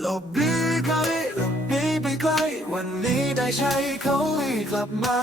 หลบหลีกไกลหลบหนีไปไกล วันนี้ได้ใช้เขาให้กลับมา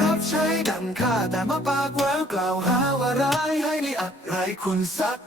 รับใช้ดังข้าแต่มาปากแววกล่าวหาว่าร้ายให้นี่อะไรคุณสัก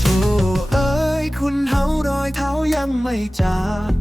โธเอ้ยคุณเฮารอยเท้ายังไม่จาง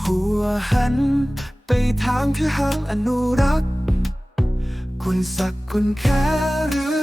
หัวหัน ไปทางคือหางอนุรักษ์ คุณสักคุณแค่หรือ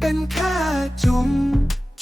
เป็นแค่จุง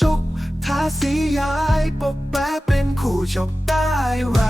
จุกทาสียายปกแปรเป็นคู่ชกได้ไร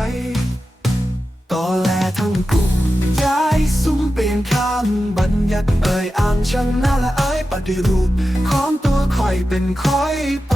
ต่อแลทั้งกลุ่มย้ายซุ้มเปลี่ยนคำบัญญัติเอ่ยอ่างช่างน่าละอายปฏิรูปของตัวคอยเป็นคอยไป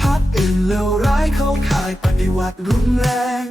พักอื่นเลวร ข่ายปฏิวัติรุนแรง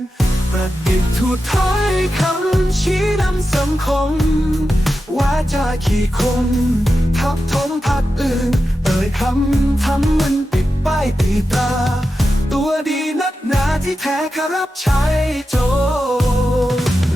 ประดิษฐ์ถูกถ้อยคำชี้นำสังคมว่าจะขี่คมทับทมพักอื่น เอ่ยคำทำมันปิดป้ายตีตา ตัวดีนักหนาที่แท้ข้ารับใช้โจ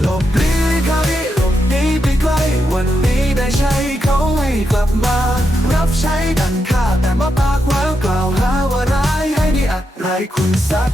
หลบลีกไกลหลบหนีไปไกลวันนี้ได้ใช้เขาให้กลับมา รับใช้ดังข้าแต่มาปากแววกล่าวหาว่า นี่อะไรคุณสัก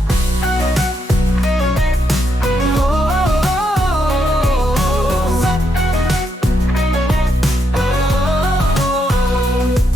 โอ้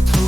โธ่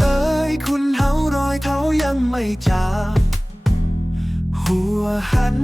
เอ้ยคุณเฮารอยเทายังไม่จาหัวหัน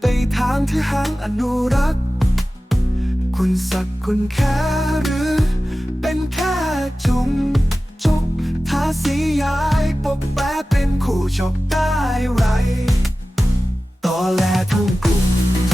ไปทางที่หางอนุรักษ์ คุณสักคุณแค่หรือ เป็นแค่จุงจุกทาสียายปกแปรเป็นคู่ ชกได้ไรต่อแลทั้งกลุ่ม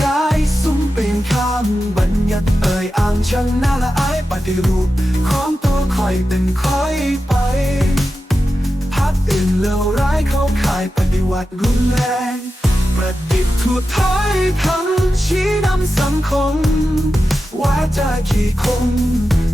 ย้ายซุ้มเป็นคำบัญญัติเอ่ยอ่างช่างน่าละอายปฏิรูปของตัวคอยเป็นคอยไปพักอื่นเลวร้ายเขาขายปฏิวัติรุนแรง ประดิษฐ์ถูกถ้อยคำชี้นำสังคมว่าจะขี่คม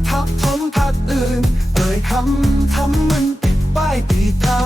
ทับทมพักอื่น เอ่ยคำทำมันปิดป้ายตีตา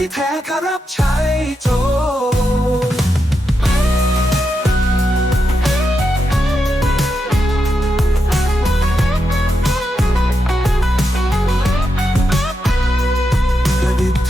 ที่แท้ข้ารับใช้โจ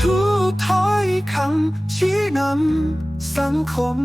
ทุกถ้อยคำชี้นำสังคม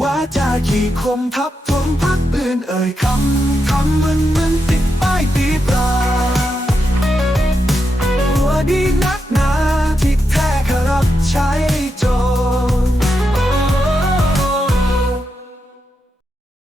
ว่าจะขี่คมทับทมพักปืนเอ่ยคำคำมันมันติดป้ายตีปรับ